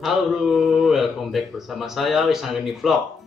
Halo, welcome back bersama saya Wisangeni Vlog.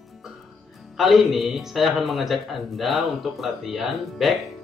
Kali ini saya akan mengajak Anda untuk latihan back,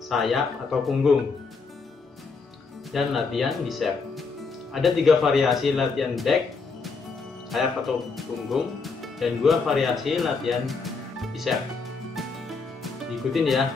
sayap atau punggung dan latihan bicep. Ada tiga variasi latihan back, sayap atau punggung dan dua variasi latihan bicep. Ikutin ya.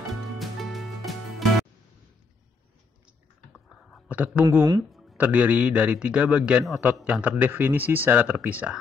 Otot punggung terdiri dari tiga bagian otot yang terdefinisi secara terpisah.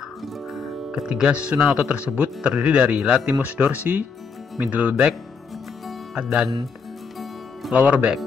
Ketiga susunan otot tersebut terdiri dari latimus dorsi, middle back, dan lower back.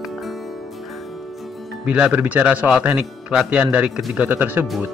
Bila berbicara soal teknik latihan dari ketiga otot tersebut,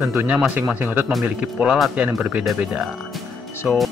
tentunya masing-masing otot memiliki pola latihan yang berbeda-beda. So,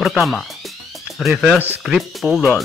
Pertama, reverse grip pull down,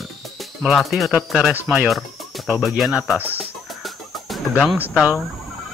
melatih otot teres mayor atau bagian atas. Pegang style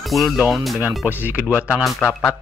pull down dengan posisi kedua tangan rapat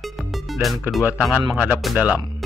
dan kedua tangan menghadap ke dalam.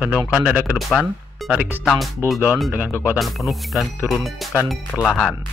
Condongkan dada ke depan, tarik stang pull down dengan kekuatan penuh dan turunkan perlahan.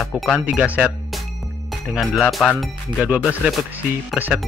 Lakukan 3 set dengan 8 hingga 12 repetisi per set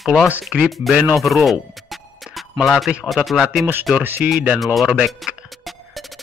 Close grip bend over row. Melatih otot latimus dorsi dan lower back.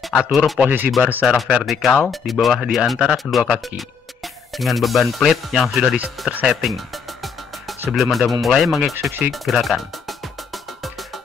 Atur posisi bar secara vertikal di bawah di antara kedua kaki dengan beban plate yang sudah tersetting sebelum Anda memulai mengeksekusi gerakan.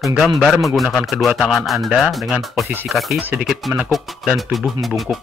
Genggam bar menggunakan kedua tangan Anda dengan posisi kaki sedikit menekuk dan tubuh membungkuk.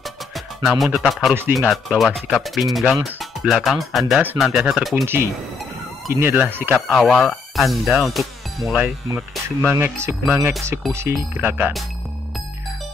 Namun tetap harus diingat bahwa sikap pinggang belakang Anda senantiasa terkunci ini adalah sikap awal Anda untuk mulai mengeksekusi gerakan.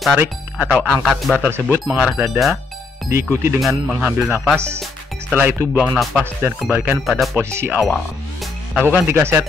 Tarik atau angkat bar tersebut mengarah dada, diikuti dengan mengambil nafas, setelah itu buang nafas dan kembalikan pada posisi awal. Lakukan 3 set.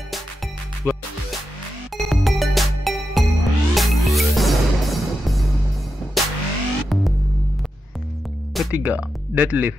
Ketiga, deadlift.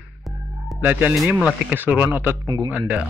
Latihan ini melatih keseluruhan otot punggung Anda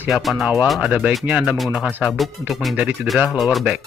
persiapan awal, ada baiknya Anda menggunakan sabuk untuk menghindari cedera lower back.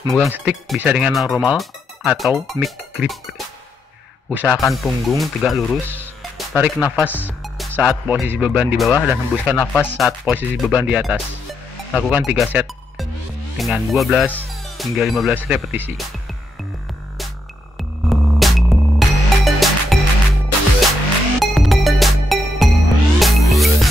Memegang stick bisa dengan normal atau mic grip. Usahakan punggung tegak lurus. Tarik nafas saat posisi beban di bawah dan hembuskan nafas saat posisi beban di atas. Lakukan 3 set dengan 12 hingga 15 repetisi.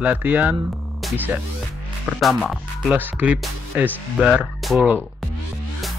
Latihan bicep. Pertama, close grip S bar curl.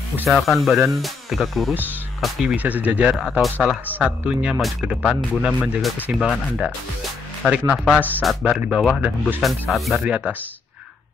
Usahakan badan tegak lurus, kaki bisa sejajar atau salah satunya maju ke depan guna menjaga keseimbangan Anda. Tarik nafas saat bar di bawah dan hembuskan saat bar di atas.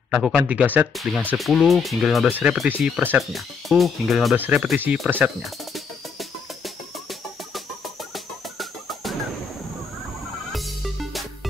Lakukan 3 set dengan 10 hingga 15 repetisi per setnya. 10 hingga 15 repetisi per setnya.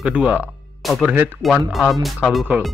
Kedua, overhead one arm cable curl.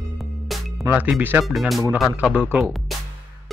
Melatih bicep dengan menggunakan cable curl.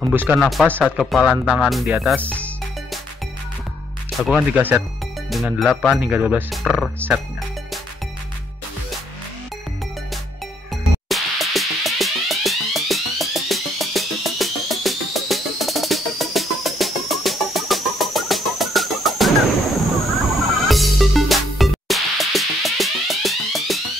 Hembuskan nafas saat kepalan tangan di atas. Lakukan 3 set dengan 8 hingga 12 per setnya.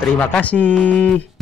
Terima kasih.